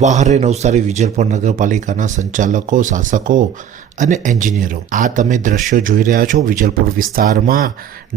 વાહરે નવસારી વિજલપુર નગરપાલિકાના સંચાલકો, શાસકો અને એન્જિનિયરો. આ તમે દ્રશ્યો જોઈ રહ્યા છો. વિજલપુર વિસ્તારમાં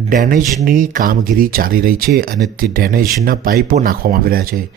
ડેનેજની કામગીરી ચાલી રહી છે અને તે ડેનેજના પાઇપો નાખવામાં આવી રહ્યા છે.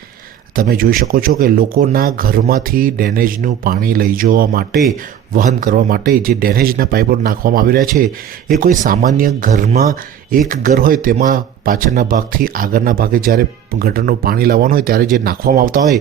તમે જોઈ શકો છો કે લોકોના ઘરમાંથી ડેનેજનું પાણી લઈ જવા માટે, વહન કરવા માટે જે ડેનેજના પાઇપો નાખવામાં આવી રહ્યા છે, એ કોઈ સામાન્ય ઘરમાં એક ઘર હોય તેમાં પાછળના ભાગથી આગળના ભાગે જ્યારે ગટરનું પાણી લાવવાનું હોય ત્યારે જે નાખવામાં આવતા હોય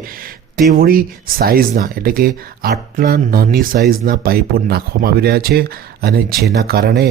તેવડી સાઇઝના એટલે કે આટલા નાની સાઇઝના પાઇપો નાખવામાં આવી રહ્યા છે અને જેના કારણે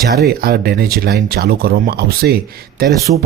જ્યારે આ ડેનેજ લાઇન ચાલુ કરવામાં આવશે, ત્યારે શું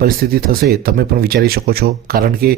પરિસ્થિતિ થશે તમે પણ વિચારી શકો છો. કારણ કે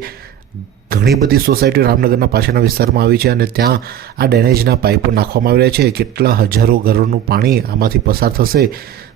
ઘણી બધી સોસાયટીઓ રામનગરના પાછળના વિસ્તારમાં આવી છે અને ત્યાં આ ડેનેજના પાઇપો નાખવામાં આવી રહ્યા છે. કેટલા હજારો ઘરોનું પાણી આમાંથી પસાર થશે?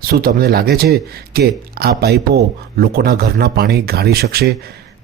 શું તમને લાગે છે કે આ પાઇપો લોકોના ઘરના પાણી ગાળી શકશે?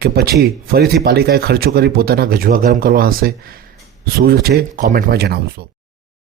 કે પછી ફરીથી પાલિકાએ ખર્ચો કરી પોતાના ગજવા ગરમ કરવા હશે? શું છે? કોમેન્ટમાં જણાવશો.